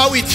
ዳዊት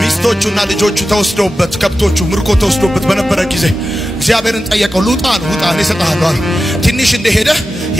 ሚስቶቹና ልጆቹ ተወስደውበት ከብቶቹ ምርኮ ተወስዶበት በነበረ ጊዜ እግዚአብሔርን ጠየቀው። ልውጣ ነው ውጣ፣ እኔ እሰጥሃለሁ አለ። ትንሽ እንደሄደ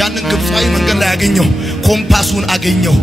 ያንን ግብፃዊ መንገድ ላይ አገኘው። ኮምፓሱን አገኘው፣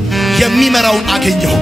የሚመራውን አገኘው።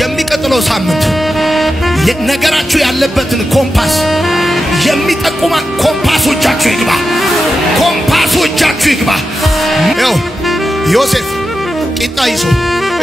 የሚቀጥለው ሳምንት ነገራችሁ ያለበትን ኮምፓስ የሚጠቁም ኮምፓሱ እጃችሁ ይግባ። ኮምፓሱ እጃችሁ ይግባ። ያው ዮሴፍ ቂጣ ይዞ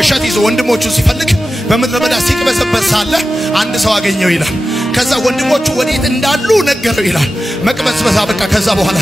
እሸት ይዞ ወንድሞቹን ሲፈልግ በምድረ በዳ ሲቅበዘበዝ ሳለ አንድ ሰው አገኘው ይላል። ከዛ ወንድሞቹ ወዴት እንዳሉ ነገረው ይላል። መቅበዝበዛ በቃ። ከዛ በኋላ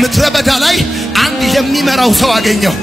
ምድረ በዳ ላይ አንድ የሚመራው ሰው አገኘው።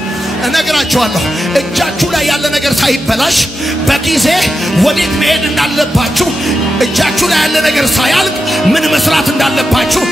እነግራችኋለሁ እጃችሁ ላይ ያለ ነገር ሳይበላሽ በጊዜ ወዴት መሄድ እንዳለባችሁ እጃችሁ ላይ ያለ ነገር ሳያልቅ ምን መስራት እንዳለባችሁ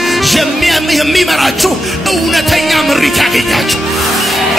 የሚመራችሁ እውነተኛ ምሪት ያገኛችሁ።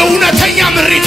እውነተኛ ምሪት